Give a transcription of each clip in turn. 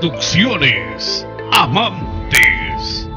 Producciones Amantes.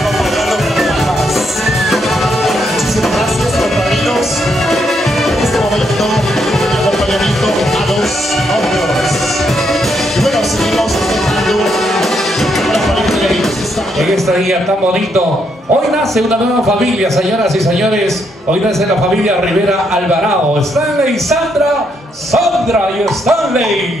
Sandra y Stanley.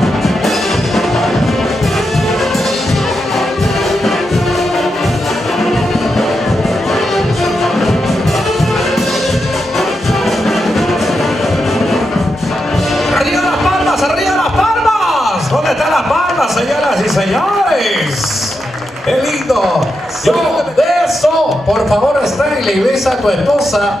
Tu esposa.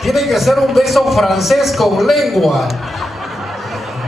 Tiene que ser un beso francés con lengua.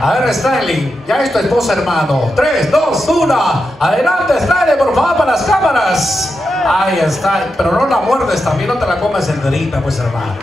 A ver, Stanley, ya es tu esposa, hermano. 3, 2, 1. Adelante, Stanley, por favor, para las cámaras. Ahí está. Pero no la muerdes también, no te la comes enterita, pues, hermano.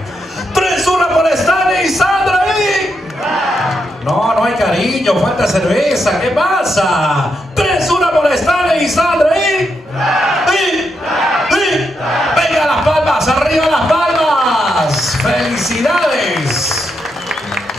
3, 1 por Stanley y Sandra. ¿eh? No, no hay cariño, falta cerveza. ¿Qué pasa? 3, 1 por Stanley y Sandra. ¿eh?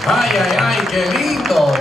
¡Ay, ay, ay! ¡Qué lindo!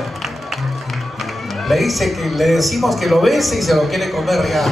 Le dice que le decimos que lo bese y se lo quiere comer ya.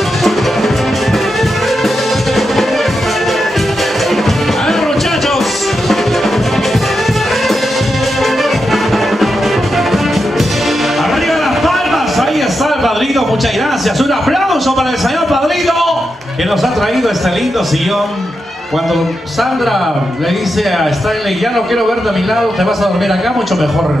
a mi lado, te vas a dormir acá, mucho mejor.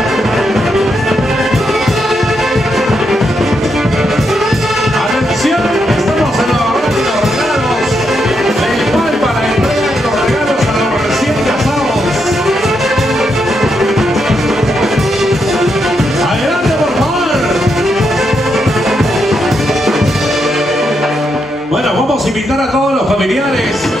Todos los familiares.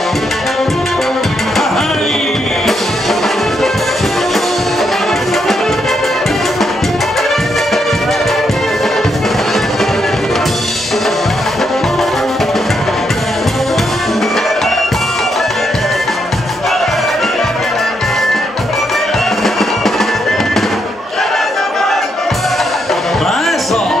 서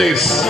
this.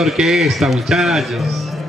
Orquesta, muchachos.